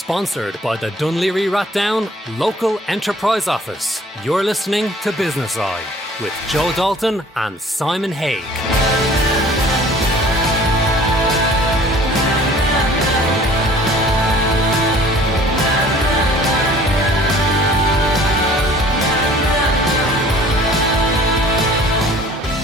Sponsored by the Dún Laoghaire-Rathdown Local Enterprise Office. You're listening to Business Eye with Joe Dalton and Simon Haig.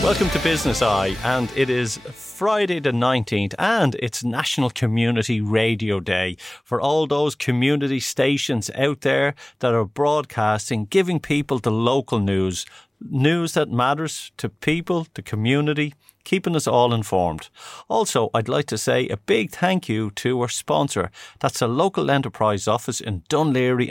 Welcome to Business Eye, and it is Friday the 19th, and it's National Community Radio Day for all those community stations out there that are broadcasting, giving people the local news, news that matters to people, the community, keeping us all informed. Also, I'd like to say a big thank you to our sponsor. That's a local enterprise office in Dún Laoghaire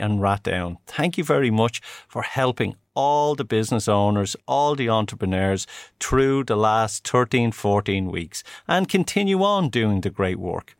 and Rathdown. Thank you very much for helping all the business owners, all the entrepreneurs through the last 13, 14 weeks and continue on doing the great work.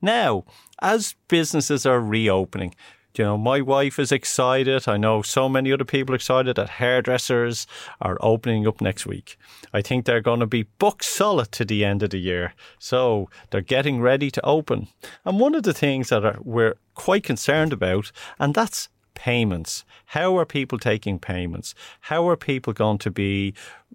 Now, as businesses are reopening, you know, my wife is excited. I know so many other people excited that hairdressers are opening up next week. I think they're going to be book solid to the end of the year. So they're getting ready to open. And one of the things that are, we're quite concerned about, and that's payments. How are people taking payments? How are people going to be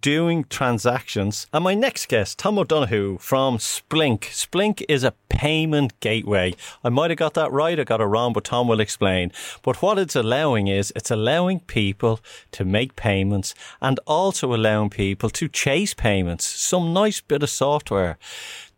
doing transactions? And my next guest, Tom O'Donoghue from Splink. Splink is a payment gateway. I might have got that right, I got it wrong, but Tom will explain. But what it's allowing is it's allowing people to make payments and also allowing people to chase payments. Some nice bit of software.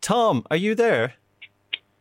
Tom, are you there?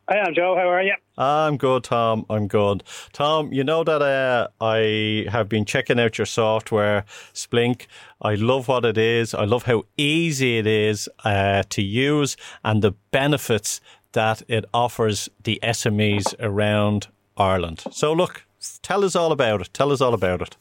I am, Joe. How are you? I'm good, Tom. I'm good. Tom, you know that uh, I have been checking out your software, Splink. I love what it is. I love how easy it is uh, to use and the benefits that it offers the SMEs around Ireland. So, look, tell us all about it. Tell us all about it.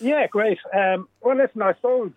Yeah, great. Um, well, listen, I suppose,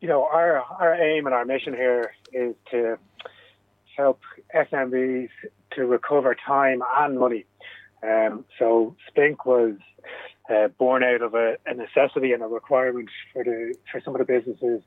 you know, our, our aim and our mission here is to help SMBs to recover time and money. Um, so Splink was uh, born out of a, a, necessity and a requirement for the for some of the businesses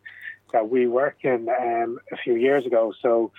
that we work in um, a few years ago. So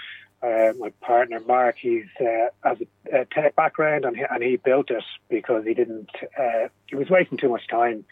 uh, my partner Mark, he's uh, has a, tech background and he, and he built it because he didn't. Uh, he was wasting too much time,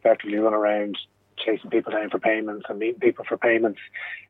effectively run around chasing people down for payments and meeting people for payments.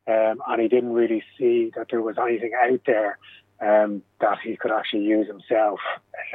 Um, and he didn't really see that there was anything out there um, that he could actually use himself.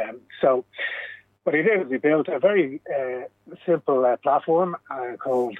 Um, so, what he did was he built a very uh, simple uh, platform uh, called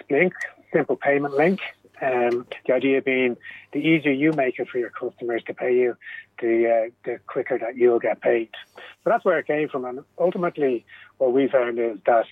Splink, Simple Payment Link. Um, the idea being the easier you make it for your customers to pay you, the uh, the quicker that you'll get paid. So that's where it came from, and ultimately, what we found is that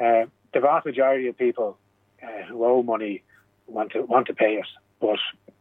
uh, the vast majority of people uh, who owe money want to want to pay it, but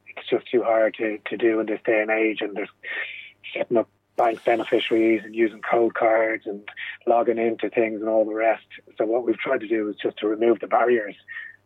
it's just too hard to, to do in this day and age. And they're setting up bank beneficiaries and using code cards and logging into things and all the rest. So what we've tried to do is just to remove the barriers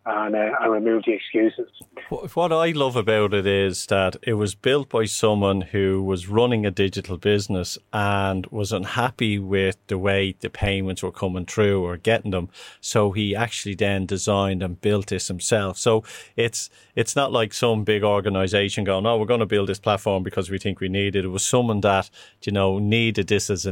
and, uh, and remove the excuses. What I love about it is that it was built by someone who was running a digital business and was unhappy with the way the payments were coming through or getting them. So he actually then designed and built this himself. So it's it's not like some big organization going, "Oh, we're going to build this platform because we think we need it." It was someone that you know needed this as a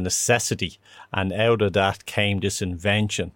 necessity, and out of that came this invention,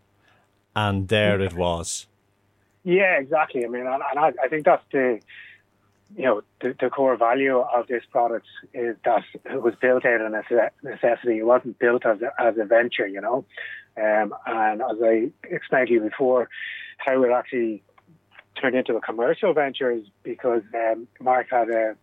and there it was. Yeah, exactly. I mean, and, I, I think that's the you know the, the, core value of this product is that it was built out of necessity. It wasn't built as a, as a venture, you know. Um, and as I explained to you before, how it actually turned into a commercial venture is because um, Mark had a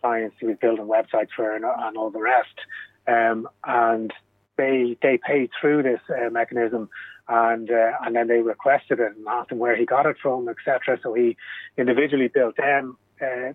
clients he was building websites for and, and all the rest, um, and they they paid through this uh, mechanism and uh, and then they requested it and asked him where he got it from, etc. So he individually built them, uh,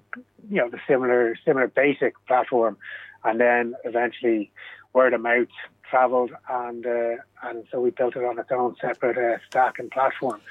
you know, the similar similar basic platform, and then eventually word of mouth travelled, and uh, and so we built it on its own separate uh, stack and platform.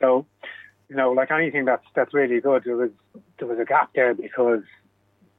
So, you know, like anything that's that's really good, there was there was a gap there because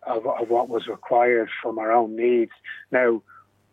of, of what was required from our own needs. Now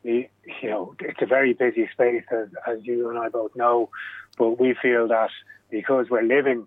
you know, it's a very busy space, as, as you and I both know. But we feel that because we're living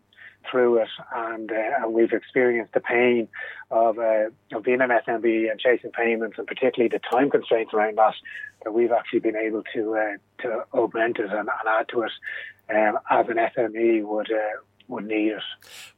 through it, and, uh, and we've experienced the pain of, uh, of being an SMB and chasing payments, and particularly the time constraints around that. That we've actually been able to uh, to augment it and, and add to it um, as an SME would uh, would need it.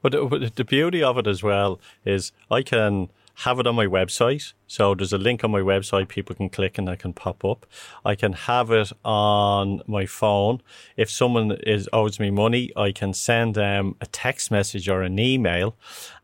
But the beauty of it as well is I can have it on my website. So there's a link on my website people can click and that can pop up. I can have it on my phone. If someone is owes me money, I can send them a text message or an email.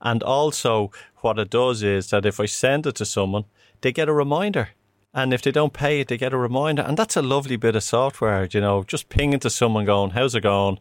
And also what it does is that if I send it to someone, they get a reminder. And if they don't pay it, they get a reminder. And that's a lovely bit of software, you know, just pinging to someone going, how's it going?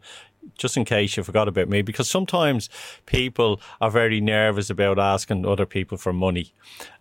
Just in case you forgot about me, because sometimes people are very nervous about asking other people for money.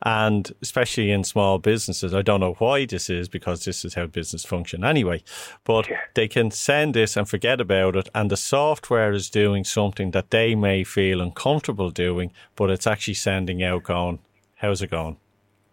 And especially in small businesses, I don't know why this is, because this is how business function anyway. But they can send this and forget about it. And the software is doing something that they may feel uncomfortable doing, but it's actually sending out going, how's it going?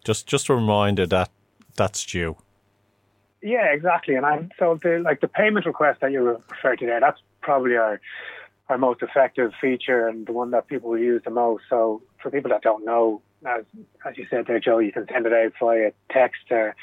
Just, just a reminder that that's due. Yeah, exactly. And I'm so the like the payment request that you referred to there, that's probably our our most effective feature and the one that people use the most. So for people that don't know, as as you said there, Joe, you can send it out via text or,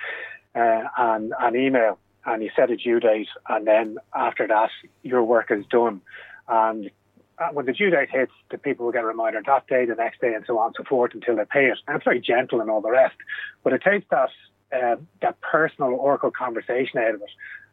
uh, and an email, and you set a due date, and then after that, your work is done. And uh, when the due date hits, the people will get a reminder that day, the next day, and so on and so forth until they pay it. And it's very gentle and all the rest, but it takes that uh, that personal Oracle conversation out of it.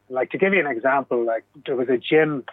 Like to give you an example, like there was a gym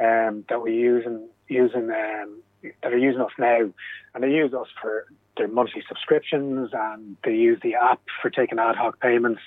um, that we using using um, that are using us now, and they use us for their monthly subscriptions and they use the app for taking ad hoc payments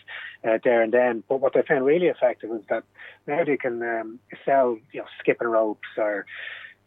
uh, there and then. But what they found really effective is that now they can um, sell you know skipping ropes or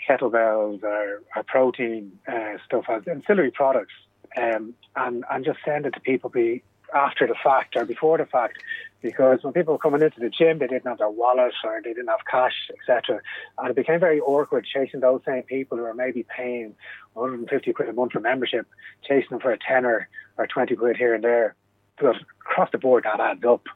kettlebells or, or protein uh, stuff as ancillary products um, and and just send it to people be after the fact or before the fact because when people were coming into the gym, they didn't have their wallet or they didn't have cash, etc. And it became very awkward chasing those same people who are maybe paying 150 quid a month for membership, chasing them for a tenner or 20 quid here and there. But across the board, that adds up.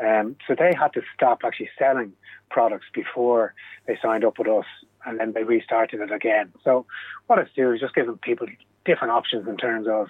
Um, so they had to stop actually selling products before they signed up with us, and then they restarted it again. So what it's doing is just giving people different options in terms of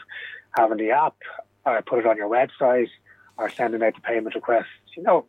having the app, or put it on your website, or sending out the payment requests. You know,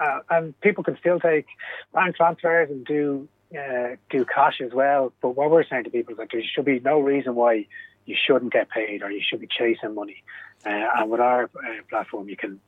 uh, and people can still take bank transfers and do uh, do cash as well. But what we're saying to people is that there should be no reason why you shouldn't get paid or you should be chasing money. Uh, and with our uh, platform, you can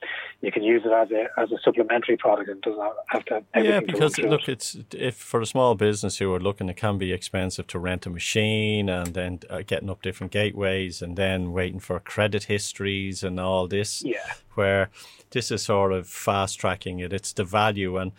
you can use it as a as a supplementary product and doesn't have to. Yeah, because look, it's if for a small business who are looking, it can be expensive to rent a machine and then uh, getting up different gateways and then waiting for credit histories and all this. Yeah, where this is sort of fast tracking it. It's the value, and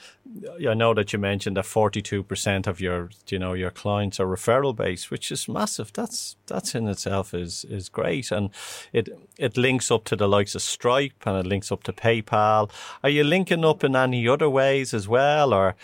I know that you mentioned that forty two percent of your you know your clients are referral based, which is massive. That's that's in itself is is great, and it it links up to the likes of Stripe and it links up to PayPal. Are you linking up in any other ways as well, or?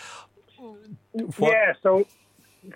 What? Yeah, so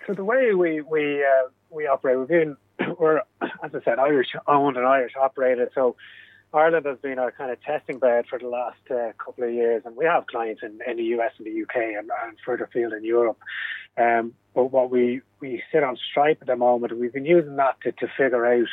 so the way we we uh, we operate, been we're as I said Irish owned and Irish operated, so Ireland has been our kind of testing bed for the last uh, couple of years, and we have clients in, in the US and the UK and, and further afield in Europe. Um, but what we, we sit on Stripe at the moment, we've been using that to, to figure out,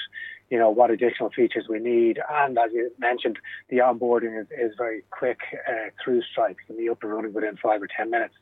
you know, what additional features we need. And as you mentioned, the onboarding is, is very quick uh, through Stripe. You can be up and running within five or ten minutes.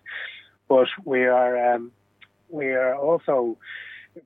But we are um, we are also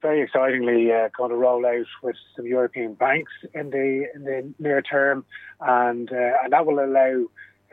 very excitingly uh, going to roll out with some European banks in the in the near term, and uh, and that will allow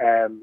um,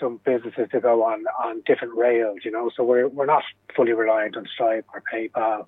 some businesses to go on on different rails. You know, so we're we're not fully reliant on Stripe or PayPal.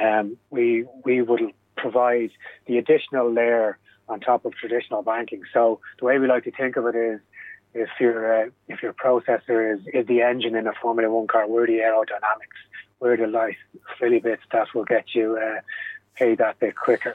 Um, we we will provide the additional layer on top of traditional banking. So the way we like to think of it is if your uh, if your processor is, is the engine in a Formula One car, we're the aerodynamics where the life frilly bits that will get you uh, paid that bit quicker.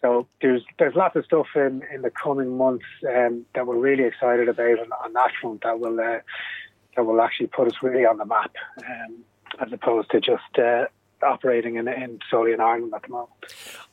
So there's there's lots of stuff in, in the coming months um, that we're really excited about on, on that front that will uh, that will actually put us really on the map um, as opposed to just uh, operating in, in solely in Ireland at the moment.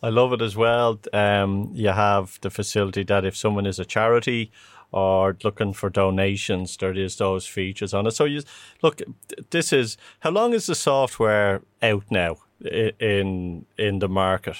I love it as well. Um, you have the facility that if someone is a charity or looking for donations, there is those features on it. So you look, this is how long is the software out now? in in the market?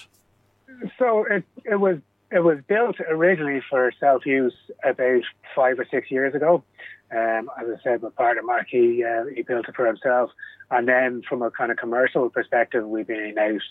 So it it was it was built originally for self use about five or six years ago. Um, as I said, my partner Mark, he, uh, he built it for himself. And then from a kind of commercial perspective, we've been out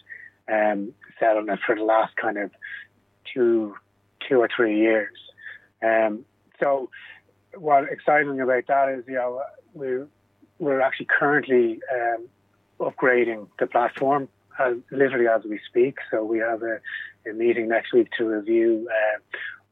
um, selling it for the last kind of two, two or three years. Um, so what exciting about that is, you know, we're, we're actually currently um, upgrading the platform as, literally as we speak. So we have a, a meeting next week to review uh,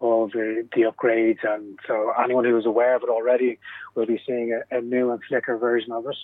all the, the upgrades. And so anyone who is aware of it already will be seeing a, a new and slicker version of it.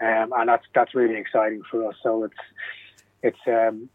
Um, and that's that's really exciting for us. So it's it's um,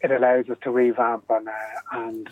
it allows us to revamp and uh, and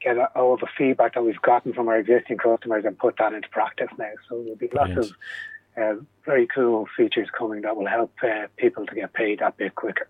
get all the feedback that we've gotten from our existing customers and put that into practice now. So there'll be lots of uh, very cool features coming that will help uh, people to get paid a bit quicker.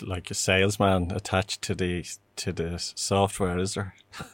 Like a salesman attached to the to the software, is there?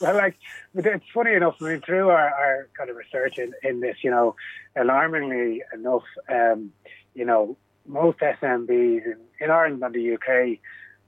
well, like it's funny enough. I mean, through our, our kind of research in, in this, you know, alarmingly enough, um, you know, most SMBs in, in Ireland and the UK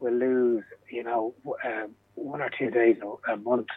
will lose, you know, uh, one or two days a month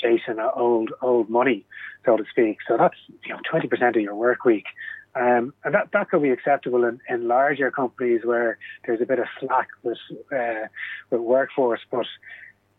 chasing old old money, so to speak. So that's you know twenty percent of your work week, um, and that that could be acceptable in, in larger companies where there's a bit of slack with uh, with workforce, but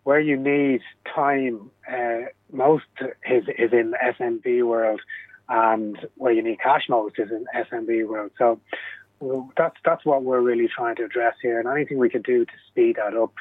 where you need time uh, most is is in SMB world, and where you need cash most is in SMB world. So well, that's that's what we're really trying to address here, and anything we can do to speed that up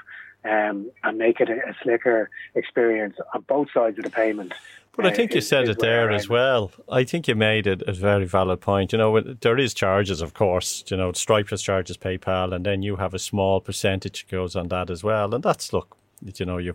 um, and make it a, a, slicker experience on both sides of the payment. But I think you said it there as well. I think you made it a very valid point. You know, there is charges, of course. You know, Stripe has charges PayPal, and then you have a small percentage goes on that as well. And that's look, you know, your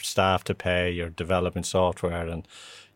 staff to pay, your development software, and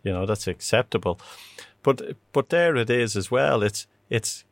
you know that's acceptable. But but there it is as well. It's it's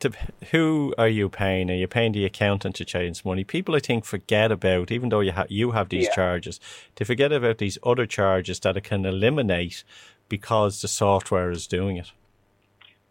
to, who are you paying? Are you paying the accountant to change money? People, I think, forget about, even though you, ha- you have these yeah. charges, they forget about these other charges that it can eliminate because the software is doing it.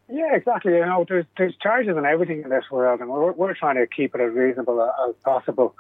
Yeah, exactly. You know, there's there's charges and everything in this world, and we're we're trying to keep it as reasonable as possible.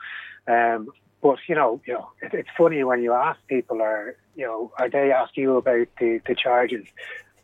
Um, but you know, you know, it, it's funny when you ask people, or you know, are they ask you about the, the charges,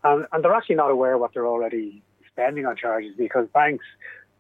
and, and they're actually not aware what they're already spending on charges because banks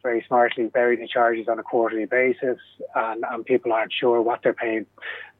very smartly bury the charges on a quarterly basis, and, and people aren't sure what they're paying,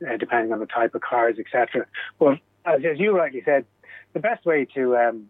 uh, depending on the type of cars, etc. But as, as, you rightly said, the best way to um,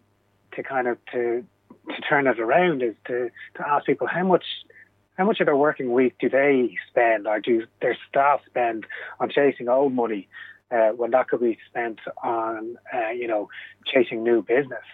to kind of to to turn it around is to, to ask people how much how much of their working week do they spend or do their staff spend on chasing old money uh, when that could be spent on uh, you know chasing new business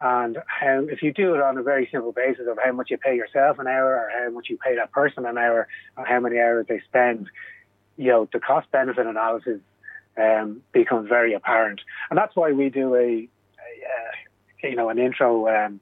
and how if you do it on a very simple basis of how much you pay yourself an hour or how much you pay that person an hour or how many hours they spend, you know, the cost benefit analysis um, becomes very apparent. And that's why we do a, a uh, you know, an intro um,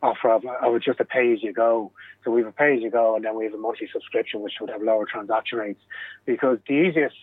offer of, of just a pay as you go. So we have a pay as you go and then we have a monthly subscription which would have lower transaction rates because the easiest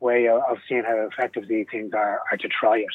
way of, of seeing how effective these things are are to try it.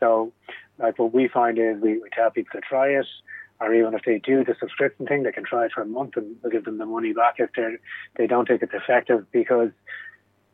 So like what we find is we, we tell people to try it, or even if they do the subscription thing, they can try it for a month and we'll give them the money back if they they don't think it's effective because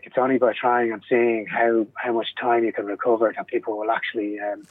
it's only by trying and seeing how, how much time you can recover that people will actually um,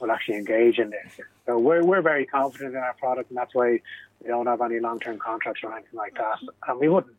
will actually engage in this. So we're we're very confident in our product, and that's why we don't have any long term contracts or anything like that, and we wouldn't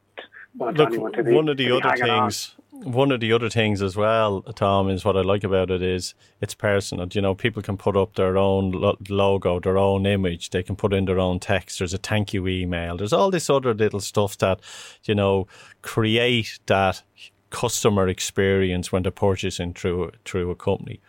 Look, anyone to be. One of the other things. On one of the other things as well, Tom, is what I like about it is it's personal. You know, people can put up their own lo- logo, their own image. They can put in their own text. There's a thank you email. There's all this other little stuff that, you know, create that customer experience when they're purchasing through through a company.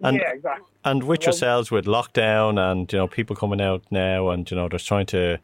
And, yeah, exactly. And with yourselves, with lockdown and you know people coming out now, and you know they're trying to,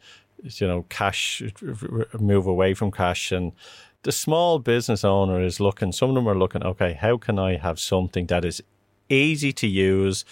you know, cash move away from cash and the small business owner is looking, some of them are looking, okay, how can I have something that is easy to use?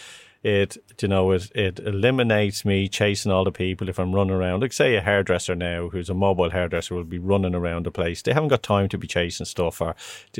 It, you know, it, it eliminates me chasing all the people if I'm running around. Like, say, a hairdresser now who's a mobile hairdresser will be running around the place. They haven't got time to be chasing stuff. Or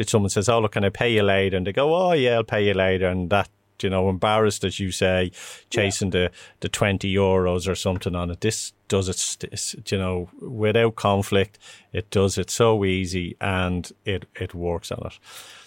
someone says, Oh, look, can I pay you later? And they go, Oh, yeah, I'll pay you later. And that you know, embarrassed, as you say, chasing yeah. the, the 20 euros or something on it. This does it, you know, without conflict. It does it so easy and it, it works on it.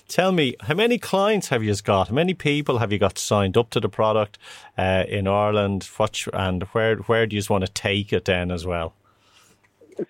Tell me, how many clients have you got? How many people have you got signed up to the product uh, in Ireland? What, and where, where do you want to take it then as well?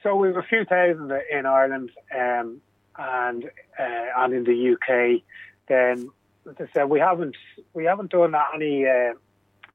So we have a few thousand in Ireland um, and uh, and in the UK. Then, as I said, we haven't we haven't done any uh,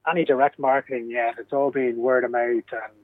any direct marketing yet. It's all been word of mouth and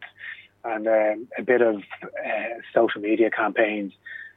and um, a bit of uh, social media campaigns.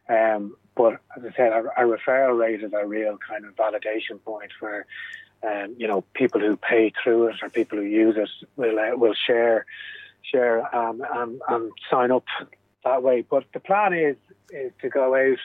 Um, but as I said, our, our, referral rate is a real kind of validation point where, um, you know, people who pay through it or people who use it will uh, will share share um, and, and sign up that way. But the plan is is to go out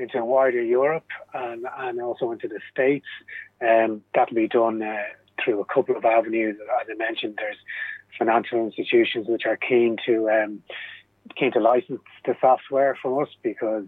into wider Europe and, and also into the States. Um, that'll be done uh, through a couple of avenues. As I mentioned, there's financial institutions which are keen to um, keen to license the software from us because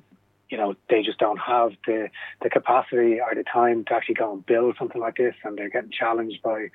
you know they just don't have the the capacity or the time to actually go and build something like this, and they're getting challenged by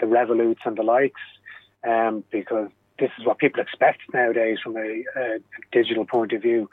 the Revoluts and the likes um, because this is what people expect nowadays from a, a digital point of view.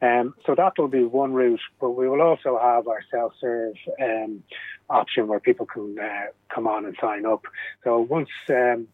Um, so that will be one route, but we will also have our self-serve um, option where people can uh, come on and sign up. So once um,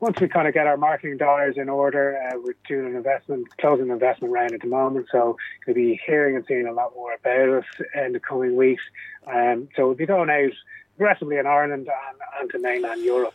once we kind of get our marketing dollars in order, uh, we're doing an investment, closing an investment round at the moment. So you'll be hearing and seeing a lot more about us in the coming weeks. Um, so we'll be going out aggressively in Ireland and, and to mainland Europe.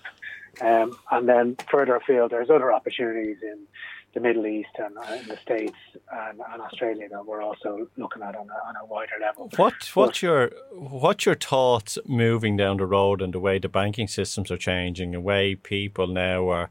Um, and then further afield, there's other opportunities in the Middle East and uh, in the States and, and, Australia that we're also looking at on a, on a wider level. What what's your what's your thoughts moving down the road and the way the banking systems are changing, the way people now are,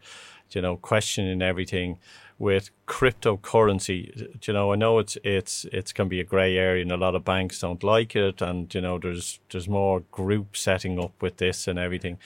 you know, questioning everything with cryptocurrency. You know, I know it's it's it's can be a grey area, and a lot of banks don't like it, and you know, there's there's more groups setting up with this and everything.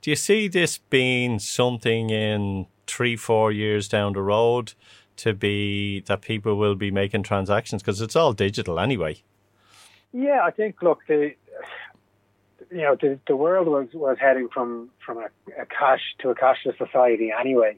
Do you see this being something in three, four years down the road to be that people will be making transactions because it's all digital anyway? Yeah, I think. Look, the you know the, the world was, was heading from from a, a cash to a cashless society anyway.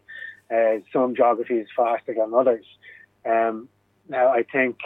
Uh, some geographies faster than others. Um, now, I think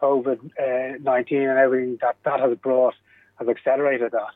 COVID uh, nineteen and everything that that has brought has accelerated that.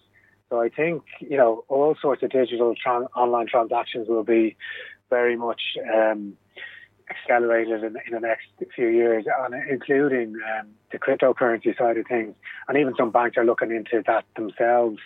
So I think you know all sorts of digital tran- online transactions will be very much um, accelerated in, in, the next few years, and including um, the cryptocurrency side of things. And even some banks are looking into that themselves,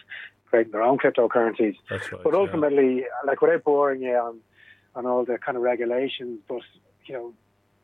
creating their own cryptocurrencies. Right, but ultimately, yeah. like without boring you on on all the kind of regulations, but you know,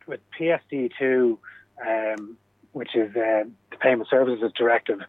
with PSD two, um, which is uh, the Payment Services Directive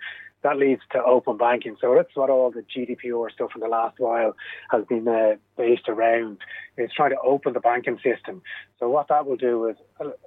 that leads to open banking. So that's what all the GDPR stuff in the last while has been uh, based around. It's trying to open the banking system. So what that will do is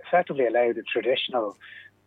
effectively allow the traditional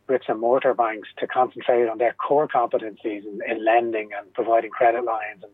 bricks and mortar banks to concentrate on their core competencies in, in lending and providing credit lines and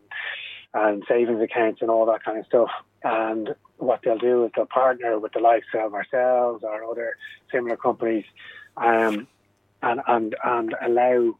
and savings accounts and all that kind of stuff. And what they'll do is they'll partner with the likes of ourselves or other similar companies, um, and and and allow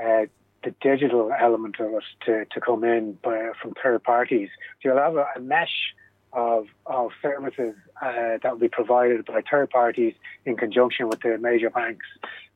uh, the digital element of it to, to come in by, from third parties. So you'll have a, a mesh of, of services uh, that will be provided by third parties in conjunction with the major banks.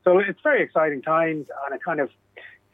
So it's very exciting times, and it kind of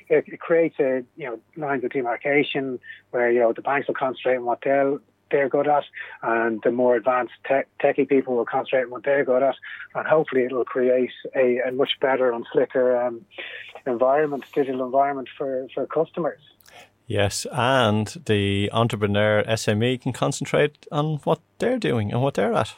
it, it creates a you know lines of demarcation where you know the banks will concentrate on what they'll they're good at, and the more advanced tech, techie people will concentrate on what they're good at, and hopefully it'll create a, a much better and slicker um, environment, digital environment for, for customers. Yes, and the entrepreneur SME can concentrate on what they're doing and what they're at.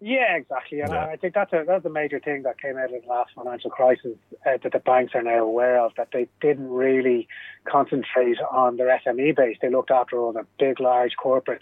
Yeah, exactly. And yeah. I think that's a that's a major thing that came out of the last financial crisis uh, that the banks are now aware of that they didn't really concentrate on their SME base. They looked after all the big, large corporates,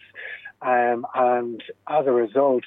um, and as a result,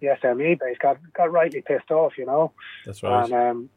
the SME base got got rightly pissed off. You know. That's right. And, um,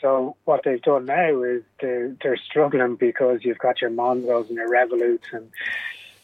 so what they've done now is they're, they're struggling because you've got your Monzos and your Revoluts and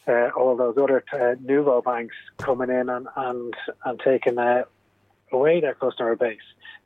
uh, all those other uh, Nouveau banks coming in and and, and taking uh, away their customer base.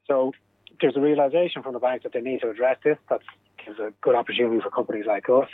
So there's a realization from the bank that they need to address this. That gives a good opportunity for companies like us.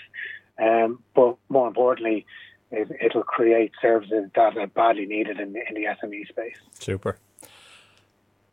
Um, but more importantly, it, it'll create services that are badly needed in, in the SME space. Super.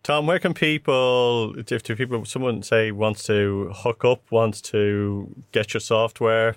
Tom, where can people, if people, someone say wants to hook up, wants to get your software,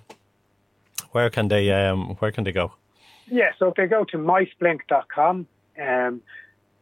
where can they, um, where can they go? Yeah, so if they go to mysplink.com, um,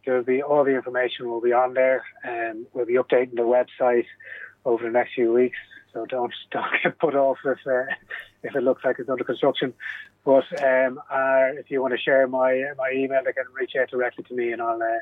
there'll be all the information will be on there, and um, we'll be updating the website over the next few weeks. So don't don't get put off if uh, if it looks like it's under construction. But um, uh, if you want to share my my email, they can reach out directly to me, and I'll uh,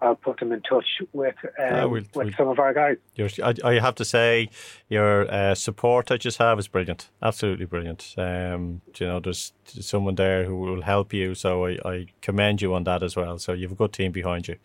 I'll put them in touch with um, we'll, with we'll, some of our guys. I, I, have to say, your uh, support that you have is brilliant, absolutely brilliant. Um, you know, there's someone there who will help you, so I, I, commend you on that as well. So you have a good team behind you.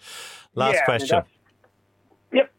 Last yeah, question. I mean, yep.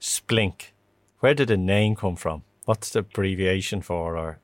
Splink. Where did the name come from? What's the abbreviation for? Or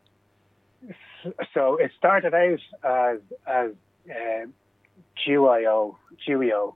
so it started out as as uh, GUIO, GUIO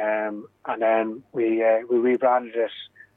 um, and then we uh, we rebranded it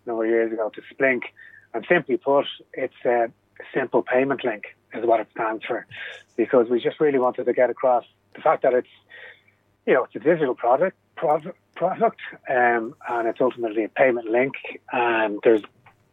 a number of years ago to Splink. And simply put, it's a simple payment link is what it stands for, because we just really wanted to get across the fact that it's you know it's a digital product product, um, and it's ultimately a payment link, and there's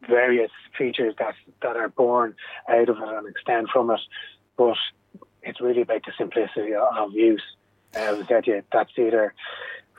various features that that are born out of it and extend from it, but it's really about the simplicity of use. Uh, said, yeah, that's either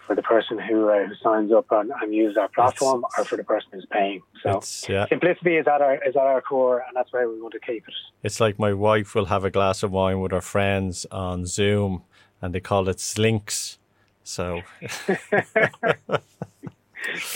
for the person who, uh, who signs up and, and uses our platform or for the person who's paying. So yeah. simplicity is at our is at our core, and that's why we want to keep it. It's like my wife will have a glass of wine with her friends on Zoom, and they call it slinks. So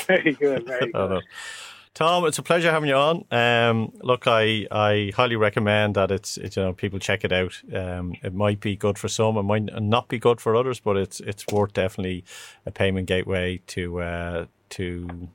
very good, very good. Tom, it's a pleasure having you on. Um, look, I, I highly recommend that it's, it's, you know people check it out. Um, it might be good for some, it might not be good for others, but it's it's worth definitely a payment gateway to uh, to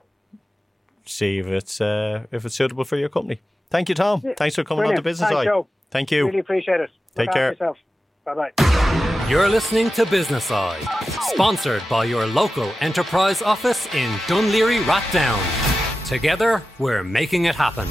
see if it's uh, if it's suitable for your company. Thank you, Tom. Thanks for coming Brilliant. on to Business Thanks, Eye. Joe. Thank you. Really appreciate it. Take Look care. Bye bye. You're listening to Business Eye, sponsored by your local enterprise office in Dunleary Laoghaire Rathdown. Together, we're making it happen.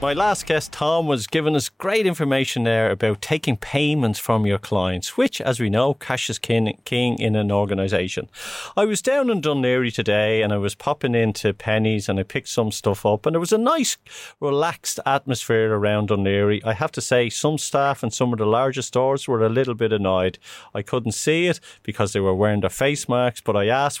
My last guest, Tom, was giving us great information there about taking payments from your clients, which, as we know, cash is king, in an organisation. I was down in Laoghaire today and I was popping into Penneys and I picked some stuff up and there was a nice, relaxed atmosphere around Laoghaire. I have to say, some staff in some of the larger stores were a little bit annoyed. I couldn't see it because they were wearing their face masks, but I asked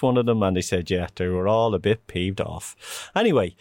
one of them and they said, yeah, they were all a bit peeved off. Anyway,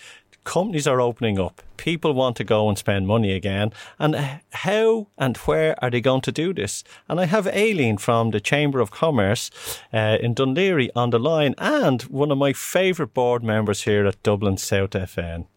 companies are opening up. People want to go and spend money again. And how and where are they going to do this? And I have Aileen from the Chamber of Commerce uh, in Laoghaire on the line and one of my favourite board members here at Dublin South FM.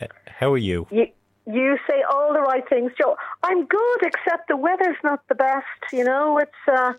Uh, how are you? you? You say all the right things, Joe. I'm good, except the weather's not the best. You know, it's. Uh,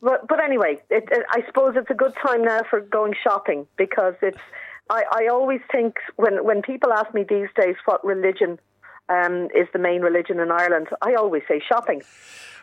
but but anyway, it, it, I suppose it's a good time now for going shopping because it's I, I always think when, when people ask me these days what religion um, is the main religion in Ireland, I always say shopping.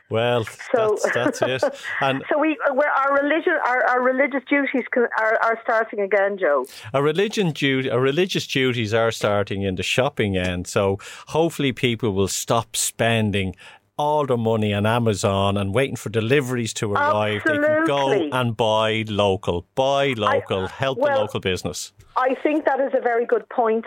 Well, so, that's, that's it. And so we, our religion, our, our religious duties are, are starting again, Joe. Our religion duty, our religious duties are starting in the shopping end. So hopefully, people will stop spending all their money on Amazon and waiting for deliveries to arrive. Absolutely. They can go and buy local, buy local, I, help well, the local business. I think that is a very good point,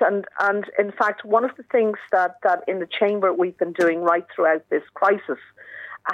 and and in fact, one of the things that that in the chamber we've been doing right throughout this crisis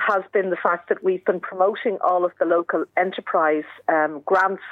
has been the fact that we've been promoting all of the local enterprise um, grants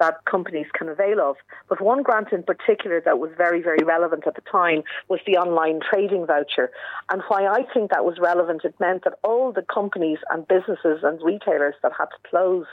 that companies can avail of. But one grant in particular that was very, very relevant at the time was the online trading voucher. And why I think that was relevant, it meant that all the companies and businesses and retailers that had to close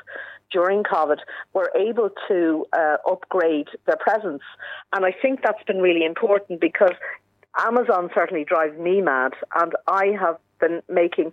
during COVID were able to uh, upgrade their presence. And I think that's been really important because Amazon certainly drives me mad, and I have been making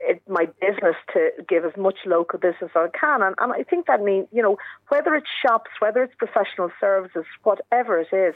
it, my business to give as much local business as I can. And, and I think that means, you know, whether it's shops, whether it's professional services, whatever it is,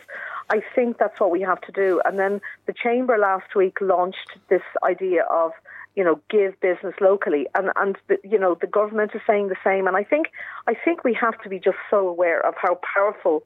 I think that's what we have to do. And then the Chamber last week launched this idea of, you know, give business locally, and and the, you know the government is saying the same. And I think I think we have to be just so aware of how powerful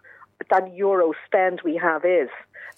that euro spend we have is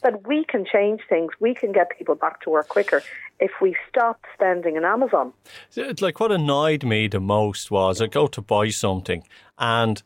that we can change things. We can get people back to work quicker if we stop spending in Amazon. It's Like what annoyed me the most was I go to buy something and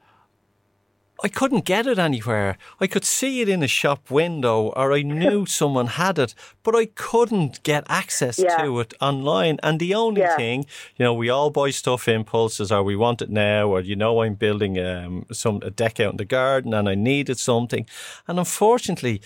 I couldn't get it anywhere. I could see it in a shop window or I knew someone had it, but I couldn't get access yeah. to it online. And the only yeah. thing, you know, we all buy stuff impulses or we want it now or, you know, I'm building um, some a deck out in the garden and I needed something. And unfortunately,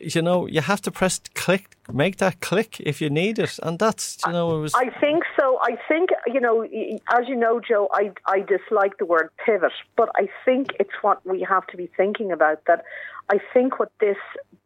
you know, you have to press click, make that click if you need it, and that's you know, it was. I think so. I think you know, as you know, Joe, I I dislike the word pivot, but I think it's what we have to be thinking about. That I think what this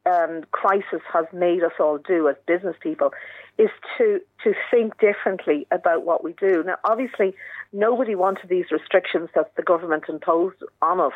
um, crisis has made us all do as business people is to to think differently about what we do. Now, obviously, nobody wanted these restrictions that the government imposed on us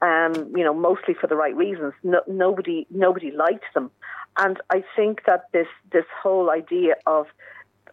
um, you know, mostly for the right reasons. No, nobody nobody liked them, and I think that this this whole idea of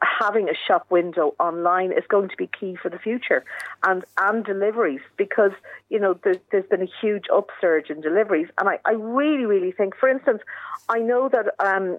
having a shop window online is going to be key for the future and and deliveries because you know there's, there's been a huge upsurge in deliveries. And I, I really really think for instance I know that um,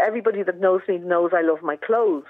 everybody that knows me knows I love my clothes.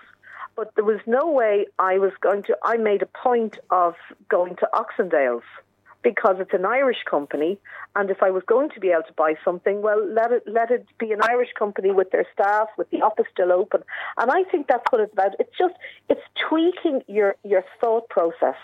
But there was no way I was going to I made a point of going to Oxendales because it's an Irish company. And if I was going to be able to buy something, well, let it let it be an Irish company with their staff, with the office still open. And I think that's what it's about. It's just it's tweaking your your thought process.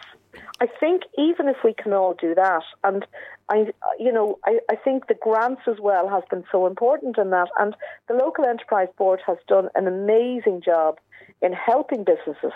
I think even if we can all do that, and I, you know, I, I think the grants as well has been so important in that, and the local enterprise board has done an amazing job in helping businesses.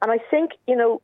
And I think, you know,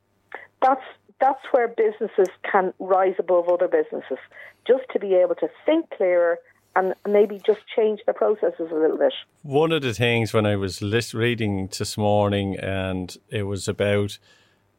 that's that's where businesses can rise above other businesses, just to be able to think clearer and maybe just change the processes a little bit. One of the things when I was list reading this morning, and it was about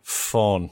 fun.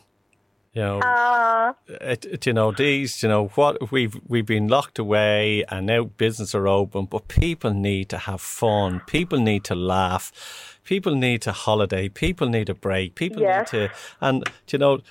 You know, uh, it, it, you know these. You know what we've we've been locked away, and now business are open. But people need to have fun. People need to laugh. People need to holiday. People need a break. People yes. need to, and you know,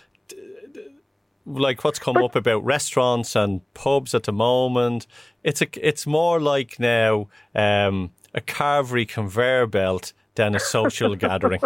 like what's come but, up about restaurants and pubs at the moment. It's a it's more like now um, a carvery conveyor belt than a social gathering.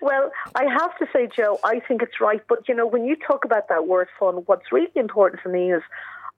Well, I have to say, Joe, I think it's right. But you know, when you talk about that word fun, what's really important for me is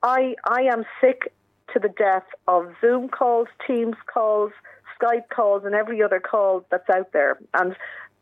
I I am sick to the death of Zoom calls, Teams calls, Skype calls, and every other call that's out there. And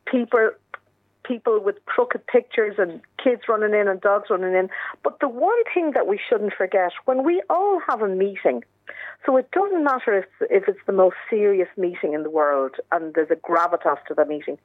people people with crooked pictures and kids running in and dogs running in. But the one thing that we shouldn't forget when we all have a meeting, so it doesn't matter if, if it's the most serious meeting in the world and there's a gravitas to the meeting,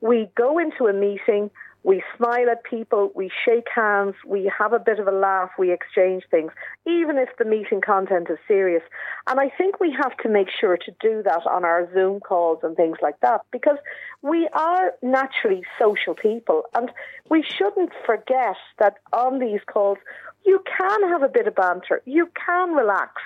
we go into a meeting we smile at people, we shake hands, we have a bit of a laugh, we exchange things, even if the meeting content is serious. And I think we have to make sure to do that on our Zoom calls and things like that because we are naturally social people and we shouldn't forget that on these calls you can have a bit of banter, you can relax.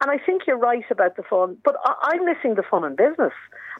And I think you're right about the fun, but I'm missing the fun in business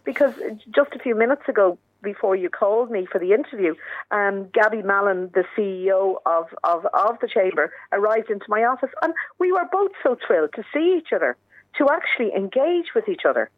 because just a few minutes ago, before you called me for the interview, um, Gabby Mallon, the CEO of, of, of the Chamber, arrived into my office, and we were both so thrilled to see each other, to actually engage with each other.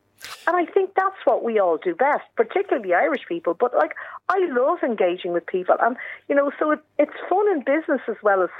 And I think that's what we all do best, particularly Irish people. But like, I love engaging with people, and you know, so it, it's fun in business as well as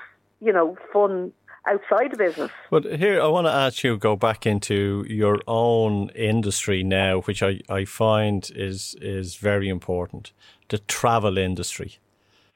you know, fun outside the business. But here, I want to ask you go back into your own industry now, which I, I find is is very important, the travel industry.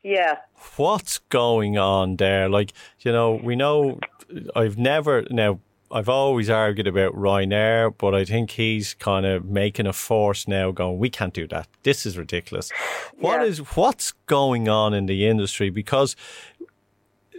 Yeah. What's going on there? Like, you know, we know I've never now I've always argued about Ryanair, but I think he's kind of making a force now going, we can't do that. This is ridiculous. What yeah. is what's going on in the industry? Because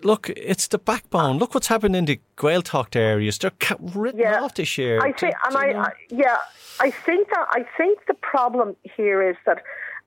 look, it's the backbone. Look what's happened in the Gaeltacht areas. They're written yeah. off this year. I think, and I, I, yeah, I think that I think the problem here is that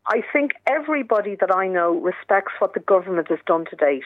I think everybody that I know respects what the government has done to date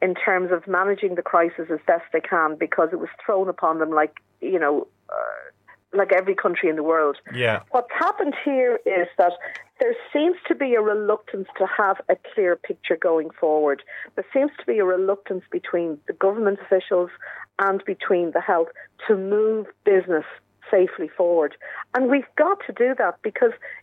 in terms of managing the crisis as best they can because it was thrown upon them like you know. Uh, like every country in the world. Yeah. What's happened here is that there seems to be a reluctance to have a clear picture going forward. There seems to be a reluctance between the government officials and between the health to move business safely forward. And we've got to do that because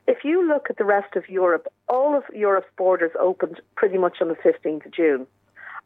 if you look at the rest of Europe, all of Europe's borders opened pretty much on the 15th of June.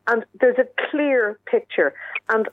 And there's a clear picture. And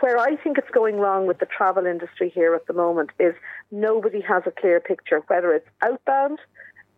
where I think it's going wrong with the travel industry here at the moment is nobody has a clear picture, whether it's outbound,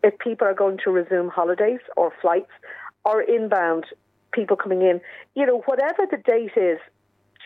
if people are going to resume holidays or flights, or inbound people coming in. You know, whatever the date is,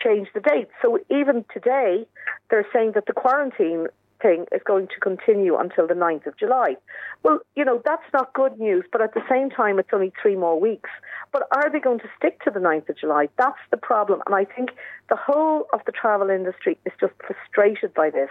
change the date. So even today, they're saying that the quarantine thing is going to continue until the 9th of July. Well, you know, that's not good news, but at the same time, it's only three more weeks. But are they going to stick to the 9th of July? That's the problem. And I think the whole of the travel industry is just frustrated by this.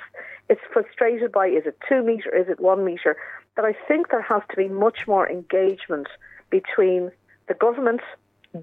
It's frustrated by is it two metre, is it one metre? That I think there has to be much more engagement between the government,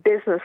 business,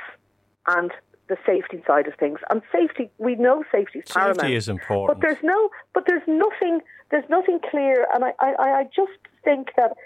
and the safety side of things. And safety, we know safety is paramount. Safety is important. But there's no, but there's nothing, there's nothing clear. And I, I, I just think that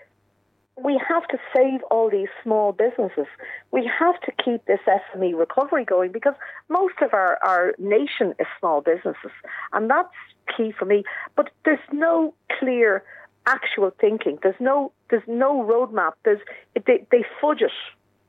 we have to save all these small businesses. We have to keep this SME recovery going because most of our, our nation is small businesses. And that's key for me. But there's no clear actual thinking. There's no, there's no roadmap. There's, they, they fudge it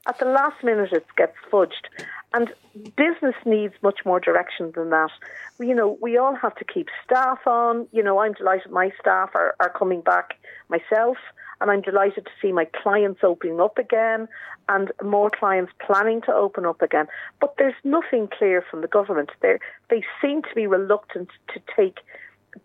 at the last minute it gets fudged. And business needs much more direction than that. You know, we all have to keep staff on. You know, I'm delighted my staff are, are coming back myself, and I'm delighted to see my clients opening up again and more clients planning to open up again. But there's nothing clear from the government. They they seem to be reluctant to take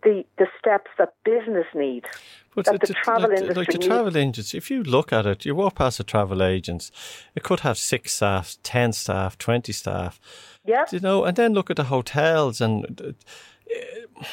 the the steps that business needs. But that the, the travel like, industry like the travel agents, if you look at it, you walk past a travel agents, it could have six staff, ten staff, twenty staff. Yeah. You know, and then look at the hotels and. Uh,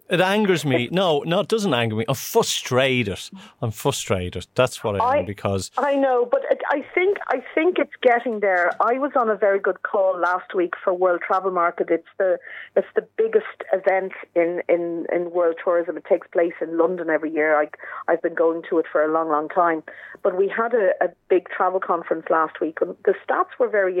it angers me. No, no, it doesn't anger me. I'm frustrated. I'm frustrated. That's what I am I- because I know, but it- I think I think it's getting there. I was on a very good call last week for World Travel Market. It's the it's the biggest event in, in, in world tourism. It takes place in London every year. I I've been going to it for a long, long time. But we had a, a big travel conference last week, and the stats were very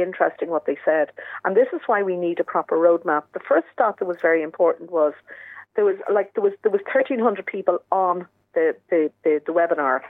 interesting. What they said, and this is why we need a proper roadmap. The first stat that was very important was there was like there was there was 1,300 people on the the the, the webinar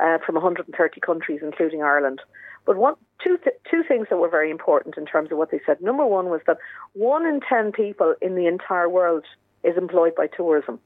uh, from 130 countries, including Ireland. But one two th- two things that were very important in terms of what they said. Number one was that one in ten people in the entire world is employed by tourism.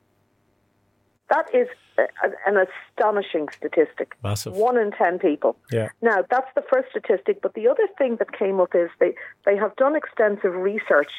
That is a, an astonishing statistic. Massive. One in ten people. yeah, Now, that's the first statistic, but the other thing that came up is they, they have done extensive research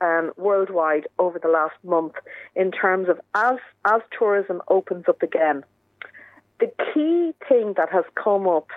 um, worldwide over the last month in terms of as, as tourism opens up again, the key thing that has come up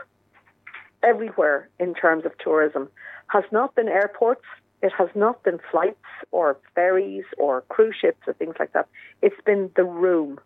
everywhere in terms of tourism has not been airports, it has not been flights or ferries or cruise ships or things like that. It's been the room.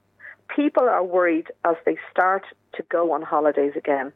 People are worried as they start to go on holidays again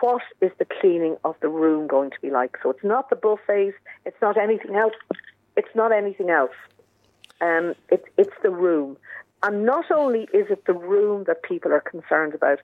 what is the cleaning of the room going to be like? So it's not the buffets, it's not anything else. It's not anything else. Um, it, it's the room. And not only is it the room that people are concerned about,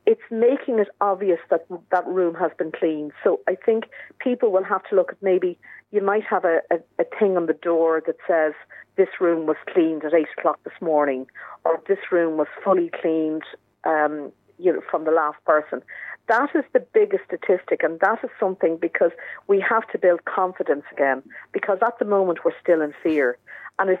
it's making it obvious that that room has been cleaned. So I think people will have to look at maybe you might have a, a, a thing on the door that says this room was cleaned at eight o'clock this morning, or this room was fully cleaned um, you know, from the last person. That is the biggest statistic, and that is something because we have to build confidence again. Because at the moment we're still in fear, and it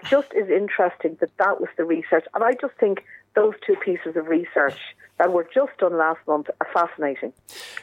just is interesting that that was the research. And I just think those two pieces of research that were just done last month are fascinating,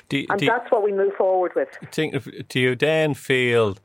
do, and that's what we move forward with. think, do you then feel,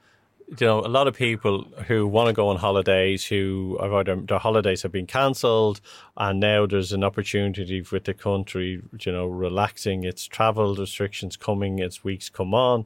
you know, a lot of people who want to go on holidays, who have either their holidays have been cancelled, and now there's an opportunity with the country, you know, relaxing its travel restrictions coming as weeks come on.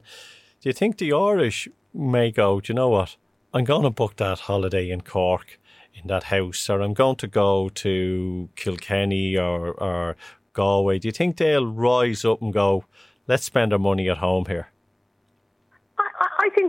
Do you think the Irish may go, do you know what? I'm going to book that holiday in Cork in that house, or I'm going to go to Kilkenny or, or Galway. Do you think they'll rise up and go, let's spend our money at home here?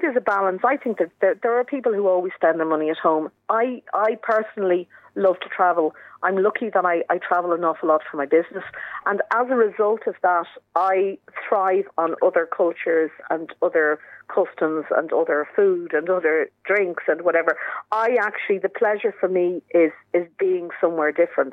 Think there's a balance. I think that there, there are people who always spend their money at home. I, I personally love to travel. I'm lucky that I, I travel an awful lot for my business. And as a result of that, I thrive on other cultures and other customs and other food and other drinks and whatever. I actually, the pleasure for me is, is being somewhere different,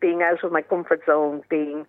being out of my comfort zone, being,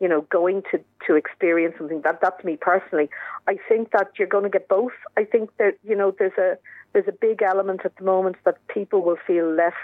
you know, going to, to experience something. That, that's me personally. I think that you're going to get both. I think that, you know, there's a, there's a big element at the moment that people will feel less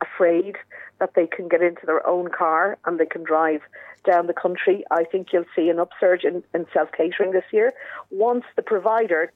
afraid that they can get into their own car and they can drive down the country. I think you'll see an upsurge in, in self catering this year once the provider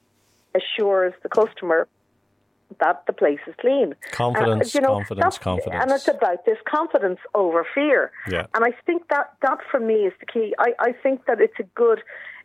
assures the customer that the place is clean. Confidence, uh, you know, confidence, confidence. And it's about this confidence over fear. Yeah. And I think that that for me is the key. I, I think that it's a good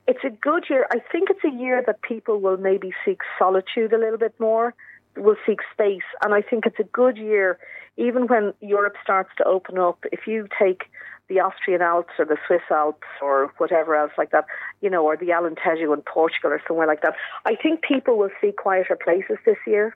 it's a good year. I think it's a year that people will maybe seek solitude a little bit more, will seek space. And I think it's a good year, even when Europe starts to open up. If you take the Austrian Alps or the Swiss Alps or whatever else like that, you know, or the Alentejo in Portugal or somewhere like that, I think people will see quieter places this year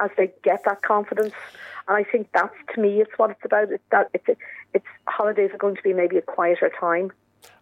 as they get that confidence. And I think that's to me, it's what it's about. It's that it's it's holidays are going to be maybe a quieter time.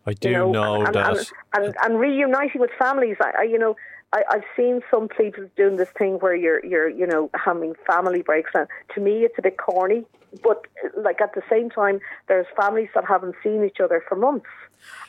I do you know, know and, that. And, and, and, reuniting with families. I, I you know, I, I've seen some people doing this thing where you're, you're, you know, having family breaks. And to me, it's a bit corny. But like at the same time, there's families that haven't seen each other for months,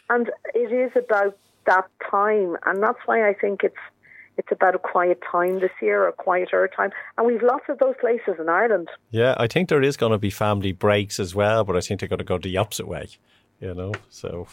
and it is about that time. And that's why I think it's it's about a quiet time this year, a quieter time. And we've lots of those places in Ireland. Yeah, I think there is going to be family breaks as well, but I think they're going to go the opposite way you know. So,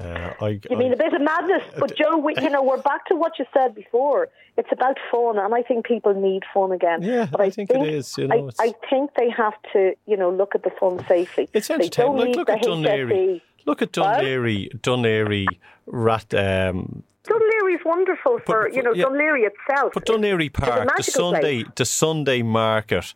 uh, I. You mean I, a bit of madness, but Joe, we, you know, we're back to what you said before. It's about fun, and I think people need fun again. Yeah, but I, I think, think, it is. You know, I, think they have to, you know, look at the fun safely. It's entertaining. Like, look at Laoghaire. Look at. Dún Laoghaire rat. Um, Laoghaire is wonderful for but, you know yeah, Laoghaire itself. But Laoghaire Park, the Sunday, place. the Sunday market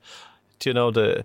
do you know the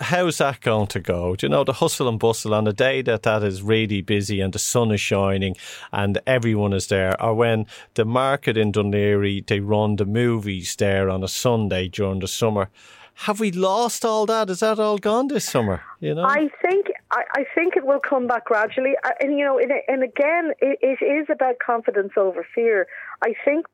how's that going to go? Do you know the hustle and bustle on the day that that is really busy and the sun is shining and everyone is there, or when the market in Laoghaire they run the movies there on a Sunday during the summer? Have we lost all that? Is that all gone this summer? You know, I think I, I think it will come back gradually, and you know, and, and again, it, it is about confidence over fear. I think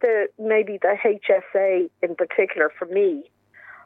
that maybe the HSA in particular, for me,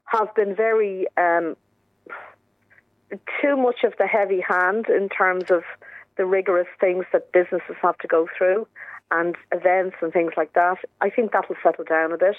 have been very um, too much of the heavy hand in terms of the rigorous things that businesses have to go through and events and things like that. I think that will settle down a bit.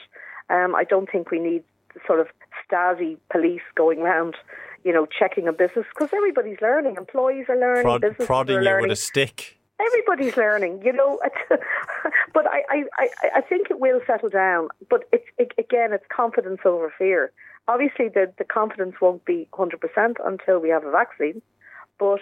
Um, I don't think we need sort of Stasi police going around, you know, checking a business because everybody's learning. Employees are learning, Prod, businesses prodding are learning. you with a stick. Everybody's learning, you know. but I, I, I think it will settle down. But it's it, again, it's confidence over fear. Obviously, the, the confidence won't be 100% until we have a vaccine, but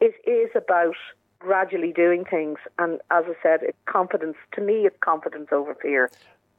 it is about gradually doing things. And as I said, it's confidence. To me, it's confidence over fear.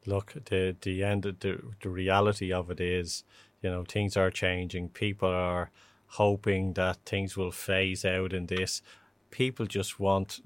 Look, the the end, the the reality of it is, you know, things are changing. People are hoping that things will phase out in this. People just want,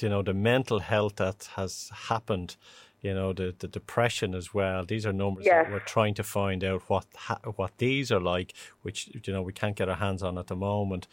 you know, the mental health that has happened you know the, the depression as well these are numbers that we're trying to find out what what these are like which you know we can't get our hands on at the moment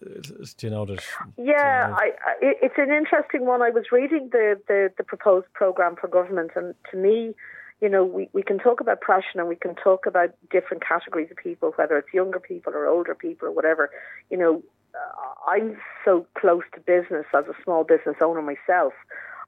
do you know that yeah you know, I, I, it's an interesting one i was reading the, the the proposed program for government and to me you know, we, we can talk about depression and we can talk about different categories of people, whether it's younger people or older people or whatever. You know, uh, I'm so close to business as a small business owner myself.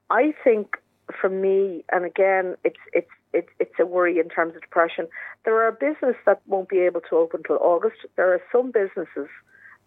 I think for me, and again, it's it's it's it's a worry in terms of depression. There are businesses that won't be able to open until August. There are some businesses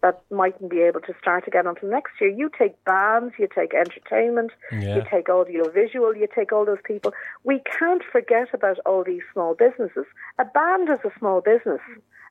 that mightn't be able to start again until next year. You take bands, you take entertainment, yeah. you take audio visual, you take all those people. We can't forget about all these small businesses. A band is a small business.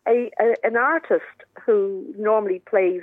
A, a an artist who normally plays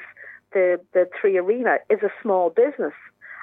the the three arena is a small business.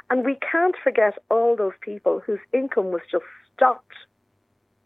And we can't forget all those people whose income was just stopped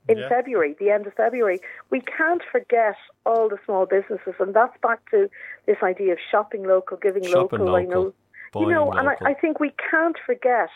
in yeah. February, the end of February. We can't forget all the small businesses, and that's back to this idea of shopping local, giving shopping local. local. I know, you know, local. and I, I think we can't forget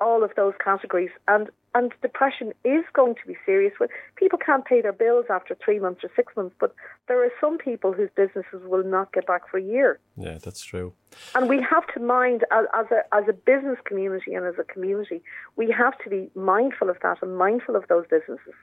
all of those categories. And and depression is going to be serious. People can't pay their bills after three months or six months, but there are some people whose businesses will not get back for a year. Yeah, that's true. And we have to mind, as, as a as a business community and as a community, we have to be mindful of that and mindful of those businesses.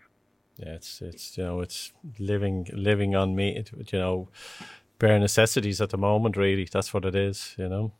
Yeah, it's it's you know it's living living on me, you know, bare necessities at the moment. Really, that's what it is. You know.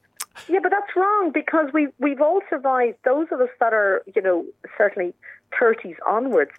Yeah, but that's wrong because we we've all survived. Those of us that are, you know, certainly thirties onwards,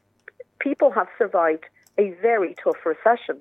people have survived a very tough recession,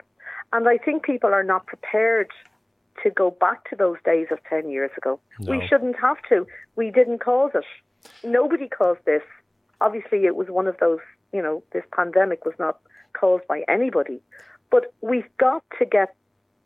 and I think people are not prepared to go back to those days of ten years ago. No. We shouldn't have to. We didn't cause it. Nobody caused this. Obviously, it was one of those. You know, this pandemic was not caused by anybody, but we've got to get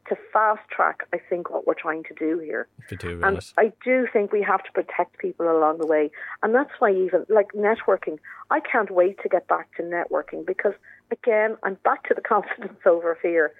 to fast track, I think, what we're trying to do here. To do, and I do think we have to protect people along the way. And that's why, even like networking, I can't wait to get back to networking because, again, I'm back to the confidence over fear.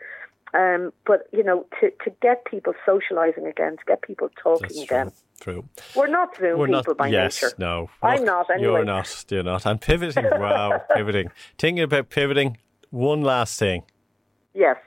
Um, but, you know, to, to get people socializing again, to get people talking that's again. True. We're not Zoom We're people not, by yes, nature. no. I'm not anyway. You're not. You're not. I'm pivoting. Wow, pivoting. Thinking about pivoting. One last thing. Yes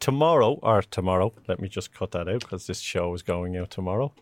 tomorrow, or tomorrow, let me just cut that out because this show is going out tomorrow.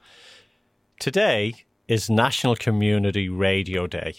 Today is National Community Radio Day.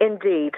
Indeed.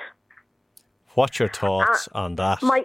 What's your thoughts uh, on that? My,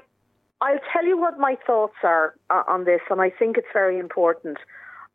I'll tell you what my thoughts are uh, on this, and I think it's very important.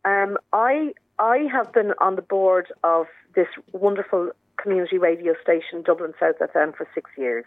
Um, I I have been on the board of this wonderful community radio station, Dublin South FM, for six years.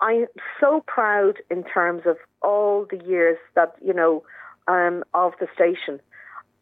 I'm so proud in terms of all the years that you know um, of the station.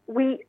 We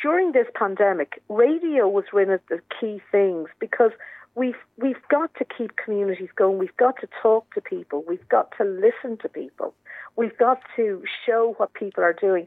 during this pandemic, radio was one of the key things because we've we've got to keep communities going. We've got to talk to people. We've got to listen to people. We've got to show what people are doing.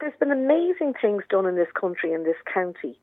There's been amazing things done in this country, in this county,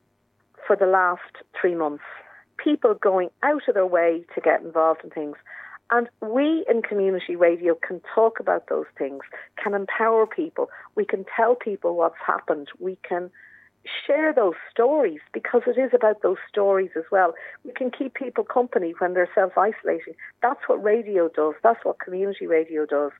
for the last three months. People going out of their way to get involved in things. And we in community radio can talk about those things, can empower people. We can tell people what's happened. We can share those stories because it is about those stories as well. We can keep people company when they're self isolating. That's what radio does. That's what community radio does.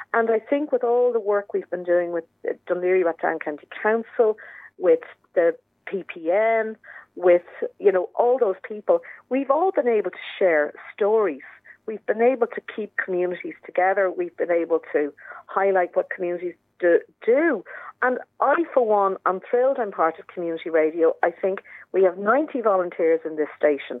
And I think with all the work we've been doing with uh, Dún Laoghaire-Rathdown County Council, with the PPN, with you know all those people, we've all been able to share stories we've been able to keep communities together. We've been able to highlight what communities do, do. And I, for one, I'm thrilled I'm part of community radio. I think we have 90 volunteers in this station.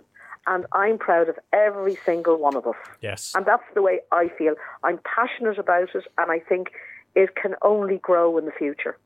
And I'm proud of every single one of us. Yes. And that's the way I feel. I'm passionate about it, and I think it can only grow in the future.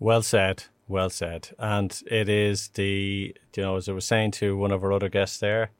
Well said. Well said. And it is the, you know, as I was saying to one of our other guests there,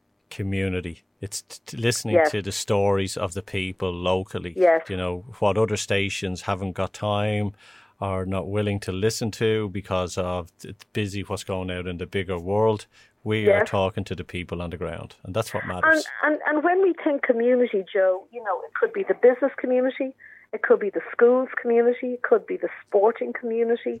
community. It's t- listening yes. to the stories of the people locally. Yes. You know, what other stations haven't got time or not willing to listen to because of it's busy what's going out in the bigger world. We yes. are talking to the people on the ground, and that's what matters. And, and, and when we think community, Joe, you know, it could be the business community, it could be the schools community, it could be the sporting community,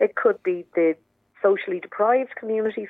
it could be the socially deprived communities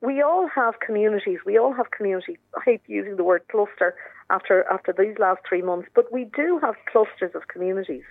we all have communities. We all have community. I hate using the word cluster after after these last three months, but we do have clusters of communities.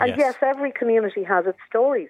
And yes, yes every community has its stories.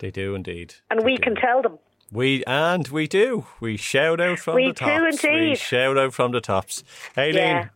They do indeed. And they we do. can tell them. We and we do. We shout out from we the tops. We do indeed. We shout out from the tops. Aileen, yeah.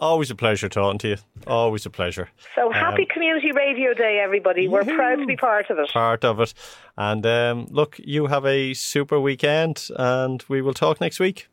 Always a pleasure talking to you. Always a pleasure. So happy um, Community Radio Day, everybody. We're proud to be part of it. Part of it. And um, look, you have a super weekend and we will talk next week.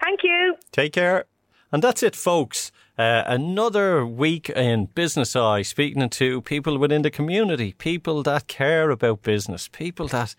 Thank you. Take care. And that's it, folks. Uh, another week in Business Eye, speaking to people within the community, people that care about business, people that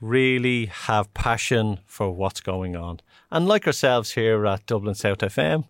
really have passion for what's going on. And like ourselves here at Dublin South FM,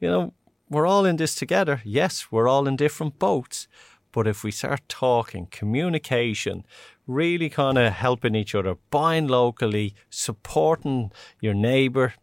you know, we're all in this together. Yes, we're all in different boats. But if we start talking, communication, really kind of helping each other, buying locally, supporting your neighbour,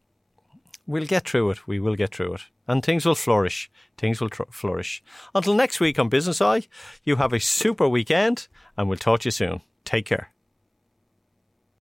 we'll get through it. We will get through it. And things will flourish. Things will tr- flourish. Until next week on Business Eye, you have a super weekend and we'll talk to you soon. Take care.